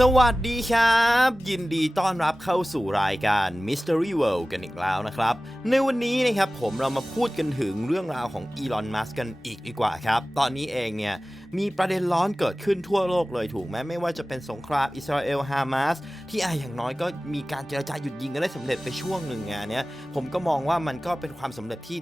สวัสดีครับ ยินดีต้อนรับเข้าสู่รายการ Mystery World กันอีกแล้วนะครับ ในวันนี้นะครับผมเรามาพูดกันถึงเรื่องราวของอีลอนมัสกันอีกดีกว่าครับ ตอนนี้เองเนี่ยมีประเด็นร้อนเกิดขึ้นทั่วโลกเลยถูกไหมไม่ว่าจะเป็นสงครามอิสราเอลฮามาสที่อะอย่างน้อยก็มีการเจรจาหยุดยิงกันได้สำเร็จไปช่วงหนึ่งงานเนี้ยผมก็มองว่ามันก็เป็นความสำเร็จที่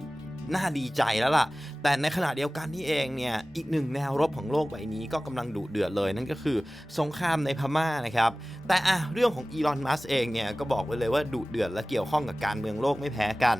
น่าดีใจแล้วล่ะ แต่ในขณะเดียวกันนี่เองเนี่ยอีกหนึ่งแนวรบของโลกใบนี้ก็กำลังดุเดือดเลยนั่นก็คือสงครามในพม่านะครับ แต่อะเรื่องของอีลอนมัสเองเนี่ยก็บอกไว้เลยว่าดุเดือดและเกี่ยวข้องกับการเมืองโลกไม่แพ้กัน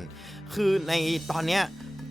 คือในตอนเนี้ย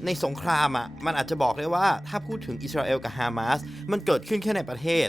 ในสงครามอะมันอาจจะบอกได้ว่าถ้าพูดถึงอิสราเอลกับฮามาสมันเกิดขึ้นแค่ในประเทศ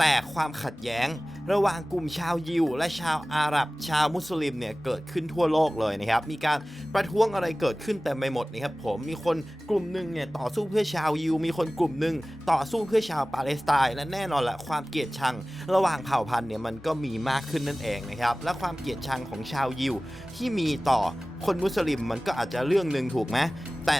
แต่ความขัดแย้ง ระหว่างกลุ่มชาวยิว และชาวอาหรับ ชาวมุสลิมเนี่ยเกิดขึ้นทั่วโลกเลยนะครับมีการประท้วงอะไรเกิดขึ้นเต็มไปหมดนะครับผมมีคนกลุ่มหนึ่งเนี่ยต่อสู้เพื่อชาวยิว มีคนกลุ่มหนึ่งต่อสู้เพื่อชาวปาเลสไตน์และแน่นอนละความเกลียดชัง ระหว่างเผ่าพันธุ์เนี่ยมันก็มีมากขึ้นนั่นเองนะครับและความเกลียดชังของชาวยิว ที่มีต่อคนมุสลิมมันก็อาจจะเรื่องหนึ่งถูกไหมแต่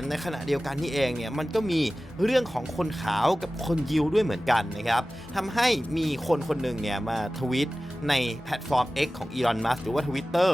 ในขณะเดียวกันนี่เองเนี่ยมันก็มีเรื่องของคนขาวกับคนยิวด้วยเหมือนกันนะครับทำให้มีคนคนหนึ่งเนี่ยมาทวิตในแพลตฟอร์ม X ของอีลอน มัสหรือว่า Twitter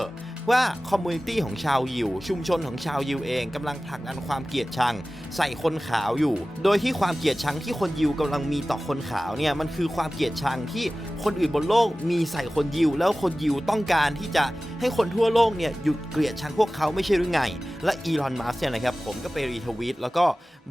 ว่าคอมมูนิตี้ของชาวยิว ชุมชนของชาวยิวเองกำลังผลักดันความเกลียดชัง ใส่คนขาวอยู่ โดยที่ความเกลียดชังที่คนยิวกำลังมีต่อคนขาวเนี่ยมันคือความเกลียดชังที่คนอื่นบนโลกมีใส่คนยิว แล้วคนยิวต้องการที่จะให้คนทั่วโลกเนี่ยหยุดเกลียดชังพวกเขาไม่ใช่หรือไง และอีลอนมัสก์เนี่ยนะครับผมก็ไปรีทวีตแล้วก็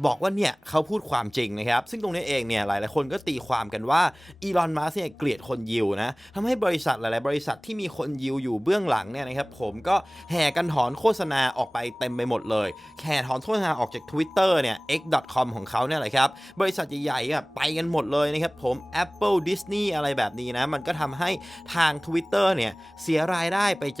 บอกว่าเนี่ยเขาพูดความจริงนะครับ ซึ่งตรงนี้เองเนี่ยหลายๆคนก็ตีความกันว่าอีลอนมัสก์เนี่ยเกลียดคนยิวนะทำให้บริษัทหลาย ๆ บริษัทที่มีคนยิวอยู่เบื้องหลังเนี่ยนะครับผมก็แห่กันถอนโฆษณาออกไปเต็มไปหมดเลย แห่ถอนโฆษณาออกจาก Twitter เนี่ย x.com ของเขาเนี่ยแหละครับ บริษัทใหญ่ๆอะไปกันหมดเลยนะครับผม Apple Disney อะไรแบบนี้นะ มันก็ทำให้ทาง Twitter เนี่ย เสียรายได้ไปจ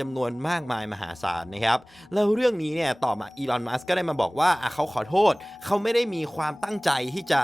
ำนวนมากมายมหาศาลนะครับ แล้วเรื่องนี้เนี่ย ต่อมาอีลอนมัสก็ได้มาบอกว่าเขาขอโทษ เขาไม่ได้มีความตั้งใจที่จะ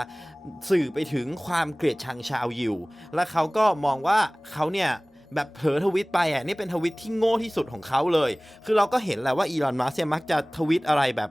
สื่อไปถึงความเกลียดชังชาวยิว และเขาก็มองว่าเขาเนี่ย แบบเผลอทวิตไปอะนี่เป็นทวิตที่โง่ที่สุดของเขาเลย คือเราก็เห็นแหละว่าอีลอนมัสก์เนี่ยมักจะทวิตอะไรแบบ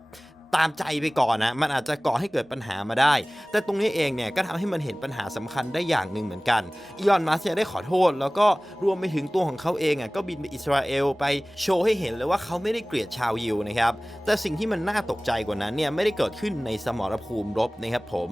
ตามใจไปก่อนนะมันอาจจะก่อให้เกิดปัญหามาได้ แต่ตรงนี้เองเนี่ยก็ทำให้มันเห็นปัญหาสำคัญได้อย่างหนึ่งเหมือนกันอีลอนมัสก์เนี่ยได้ขอโทษ แล้วก็รวมไปถึงตัวของเขาเองอะก็บินไปอิสราเอลไปโชว์ให้เห็นเลยว่าเขาไม่ได้เกลียดชาวยิวนะครับแต่สิ่งที่มันน่าตกใจกว่านั้นเนี่ยไม่ได้เกิดขึ้นในสมรภูมิรบนะครับผม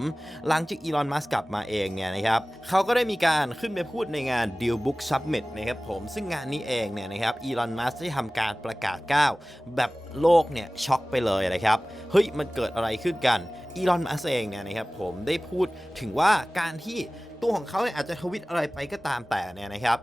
หลังจากอีลอนมัสก์กลับมาเองเนี่ยนะครับเขาก็ได้มีการขึ้นไปพูดในงาน Deal Book Summit นะครับผมซึ่งงานนี้เองเนี่ยนะครับอีลอนมัสก์ได้ทำการประกาศก้าวแบบโลกเนี่ยช็อกไปเลยนะครับเฮ้ยมันเกิดอะไรขึ้นกันอีลอนมัสเองเนี่ยนะครับผมได้พูดถึงว่าการที่ตัวของเขาเนี่ยอาจจะทวิตอะไรไปก็ตามแต่เนี่ยนะครับ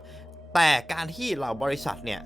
แต่การที่เหล่าบริษัทเนี่ย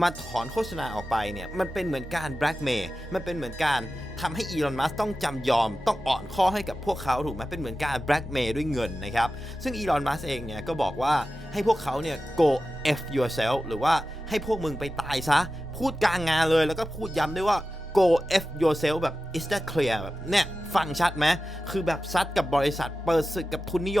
มาถอนโฆษณาออกไปเนี่ยมันเป็นเหมือนการแบล็กเมย์มันเป็นเหมือนการทำให้อีลอนมัสต้องจำยอมต้องอ่อนข้อให้กับพวกเขาถูกไหมเป็นเหมือนการแบล็กเมย์ด้วยเงินนะครับ ซึ่งอีลอนมัสเองเนี่ยก็บอกว่าให้พวกเขาเนี่ย go f yourself หรือว่าให้พวกมึงไปตายซะ พูดกลางงานเลยแล้วก็พูดย้ำด้วยว่า go f yourself แบบ is that clear แบบเนี่ยฟังชัดไหมคือแบบซัดกับบริษัทเปิดศึกกับทุนนิย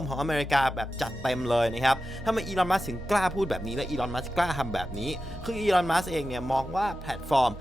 มของอเมริกาแบบจัดเต็มเลยนะครับถ้ามอีลอนมัสถึงกล้าพูดแบบนี้และอีลอนมัสกล้าทำแบบนี้ คืออีลอนมัสเองเนี่ยมองว่าแพลตฟอร์ม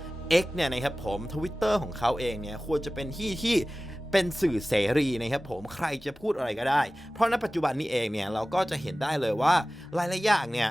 X เนี่ยนะครับผม Twitter ของเขาเองเนี่ยควรจะเป็นที่ที่เป็นสื่อเสรีนะครับผมใครจะพูดอะไรก็ได้ เพราะณปัจจุบันนี้เองเนี่ยเราก็จะเห็นได้เลยว่าหลายๆอย่างเนี่ย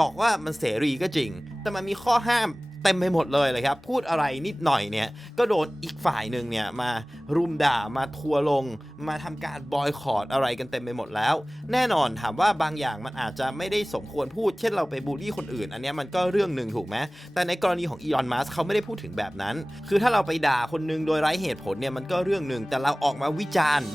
บอกว่ามันเสรีก็จริง แต่มันมีข้อห้าม เต็มไปหมดเลยเลยครับ พูดอะไรนิดหน่อยเนี่ย ก็โดนอีกฝ่ายหนึ่งเนี่ยมารุมด่ามาทัวร์ลง มาทำการบอยคอรดอะไรกันเต็มไปหมดแล้ว แน่นอนถามว่าบางอย่างมันอาจจะไม่ได้สมควรพูด เช่นเราไปบูลลี่คนอื่น อันเนี้ยมันก็เรื่องหนึ่งถูกไหมแต่ในกรณีของอีลอนมัสเขาไม่ได้พูดถึงแบบนั้น คือถ้าเราไปด่าคนหนึงโดยไร้เหตุผลเนี่ยมันก็เรื่องหนึ่งแต่เราออกมาวิจารณ์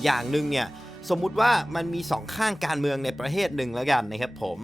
อย่างหนึ่งเนี่ยสมมุติว่ามันมีสองข้างการเมืองในประเทศหนึ่งแล้วกันนะครับผม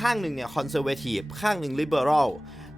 ข้างหนึ่งเนี่ยคอนเซอร์เวทีฟข้างหนึ่งลิเบอรัล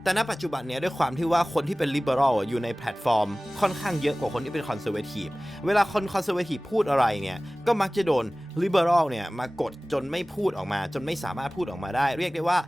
แต่ณปัจจุบันเนี่ยด้วยความที่ว่าคนที่เป็นลิเบอรัลอยู่ในแพลตฟอร์ม ค่อนข้างเยอะกว่าคนที่เป็นคอนเซอร์เวทีฟเวลาคนคอนเซอร์เวทีฟพูดอะไรเนี่ยก็มักจะโดนลิเบอรัลเนี่ยมากดจนไม่พูดออกมา จนไม่สามารถพูดออกมาได้ เรียกได้ว่า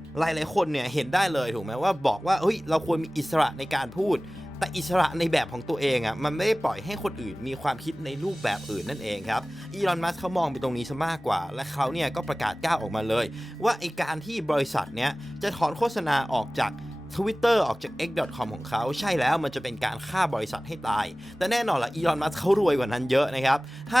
หลายๆคนเนี่ยเห็นได้เลยถูกไหมว่าบอกว่าเฮ้ยเราควรมีอิสระในการพูด แต่อิสระในแบบของตัวเองอะ่ะมันไม่ได้ปล่อยให้คนอื่นมีความคิดในรูปแบบอื่นนั่นเองครับอีลอนมัสเขามองไปตรงนี้ซะมากกว่า และเขาเนี่ยก็ประกาศก้าวออกมาเลย ว่าไอการที่บริษัทเนี้ยจะถอนโฆษณาออกจาก Twitter ออกจาก x.com ของเขา ใช่แล้วมันจะเป็นการฆ่าบริษัทให้ตาย แต่แน่นอนละอีลอนมัสเขารวยกว่านั้นเยอะนะครับ ถ้า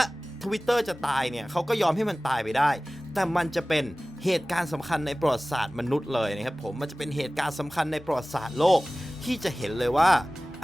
Twitter จะตายเนี่ยเขาก็ยอมให้มันตายไปได้ แต่มันจะเป็นเหตุการณ์สำคัญในประวัติศาสตร์มนุษย์เลยนะครับผมมันจะเป็นเหตุการณ์สำคัญในประวัติศาสตร์โลก ที่จะเห็นเลยว่า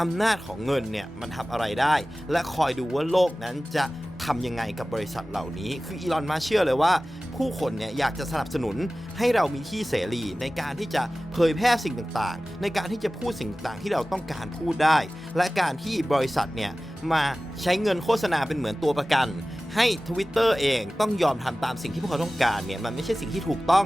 อำนาจของเงินเนี่ยมันทำอะไรได้ และคอยดูว่าโลกนั้นจะ ทำยังไงกับบริษัทเหล่านี้ คืออีลอนมาเชื่อเลยว่า ผู้คนเนี่ยอยากจะสนับสนุนให้เรามีที่เสรี ในการที่จะเผยแพร่สิ่งต่างๆ ในการที่จะพูดสิ่งต่างที่เราต้องการพูดได้ และการที่บริษัทเนี่ยมาใช้เงินโฆษณาเป็นเหมือนตัวประกัน ให้ Twitter เองต้องยอมทำตามสิ่งที่พวกเขาต้องการเนี่ยมันไม่ใช่สิ่งที่ถูกต้อง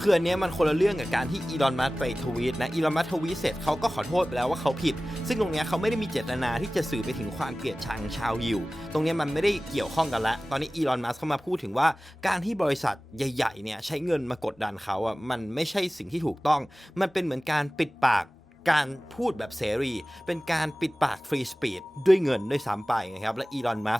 คืออันเนี้ยมันคนละเรื่องกับการที่อีลอนมัสไปทวีตนะอีลอนมัสทวีตเสร็จเขาก็ขอโทษไปแล้วว่าเขาผิด ซึ่งตรงเนี้ยเขาไม่ได้มีเจตนาที่จะสื่อไปถึงความเกลียดชังชาวยิวตรงเนี้ยมันไม่ได้เกี่ยวข้องกันล้วตอนนี้อีลอนมัสเข้ามาพูดถึงว่า การที่บริษัทใหญ่ๆเนี่ยใช้เงินมากดดันเขาอะมันไม่ใช่สิ่งที่ถูกต้อง มันเป็นเหมือนการปิดปาก การพูดแบบเสรี เป็นการปิดปากฟรีสปีดด้วยเงินด้วยซ้ำไปนะครับ และอีลอนมั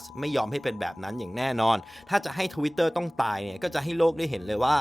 สไม่ยอมให้เป็นแบบนั้นอย่างแน่นอน ถ้าจะให้ Twitter ต้องตายเนี่ย ก็จะให้โลกได้เห็นเลยว่า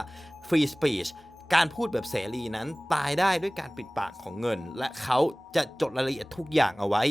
ฟรีสปีชการพูดแบบเสรีนั้นตายได้ด้วยการปิดปากของเงิน และเขาจะจดรายละเอียดทุกอย่างเอาไว้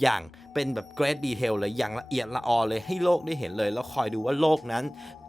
อย่างเป็นแบบ great detail เลยอย่างละเอียดละออเลยให้โลกได้เห็นเลย แล้วคอยดูว่าโลกนั้น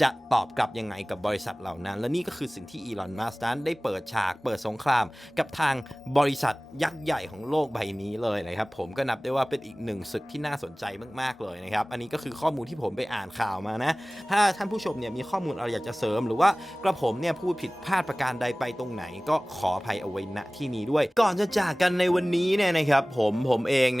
จะตอบกลับยังไงกับบริษัทเหล่านั้น และนี่ก็คือสิ่งที่อีลอนมัสนั้นได้เปิดฉากเปิดสงคราม กับทางบริษัทยักษ์ใหญ่ของโลกใบนี้เลยนะครับผมก็นับได้ว่าเป็นอีกหนึ่งศึกที่น่าสนใจมากๆเลยนะครับอันนี้ก็คือข้อมูลที่ผมไปอ่านข่าวมานะถ้าท่านผู้ชมเนี่ยมีข้อมูลอะไรอยากจะเสริม หรือว่ากระผมเนี่ยพูดผิดพลาดประการใดไปตรงไหน ก็ขออภัยเอาไว้ณที่นี้ด้วย ก่อนจะจากกันในวันนี้เนี่ยนะครับผมผมเองเ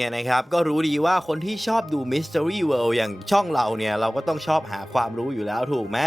นี่ยนะครับก็รู้ดีว่า่าคนที่ชอบดู Mystery World อย่างช่องเราเนี่ย เราก็ต้องชอบหาความรู้อยู่แล้วถูกไหม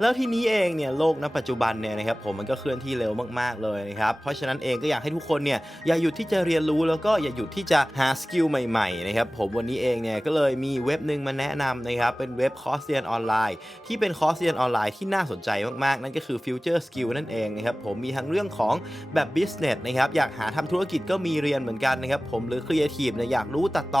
แล้วทีนี้เองเนี่ยโลกณปัจจุบันเนี่ยนะครับผมมันก็เคลื่อนที่เร็วมากๆเลยนะครับ เพราะฉะนั้นเองก็อยากให้ทุกคนเนี่ยอย่าหยุดที่จะเรียนรู้แล้วก็อย่าหยุดที่จะหาสกิลใหม่ๆนะครับผมวันนี้เองเนี่ยก็เลยมีเว็บหนึ่งมาแนะนำนะครับเป็นเว็บคอร์สเรียนออนไลน์ ที่เป็นคอร์สเรียนออนไลน์ที่น่าสนใจมากๆ นั่นก็คือ Future Skill นั่นเองนะครับผมมีทั้งเรื่องของแบบ business นะครับอยากหาทำธุรกิจก็มีเรียนเหมือนกันนะครับผมหรือ Creative เนี่ยอยากรู้ตัดต่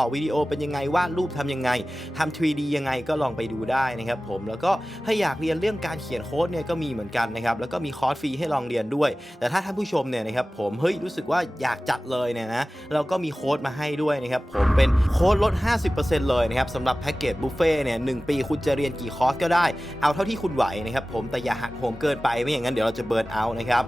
อวิดีโอเป็นยังไงวาดรูปทำยังไงทำ 3D ยังไงก็ลองไปดูได้นะครับผมแล้วก็ถ้าอยากเรียนเรื่องการเขียนโค้ดเนี่ยก็มีเหมือนกันนะครับแล้วก็มีคอร์สฟรีให้ลองเรียนด้วย แต่ถ้าท่านผู้ชมเนี่ยนะครับผมเฮ้ยรู้สึกว่าอยากจัดเลยเนี่ยนะเราก็มีโค้ดมาให้ด้วยนะครับผมเป็นโค้ดลด 50%เลยนะครับสำหรับแพ็กเกจบุฟเฟ่เนี่ยหปีคุณจะเรียนกี่คอร์สก็ได้ เอาเท่าที่คุณไหวนะครับผมแต่อย่าหักโหมเกินไปไม่อย่างนั้นเดี๋ยวเราจะเบิร์นเอานะครับ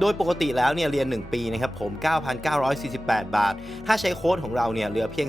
โดยปกติแล้วเนี่ยเรียน 1 ปีนะครับผม 9,948 บาท ถ้าใช้โค้ดของเราเนี่ยเหลือเพียง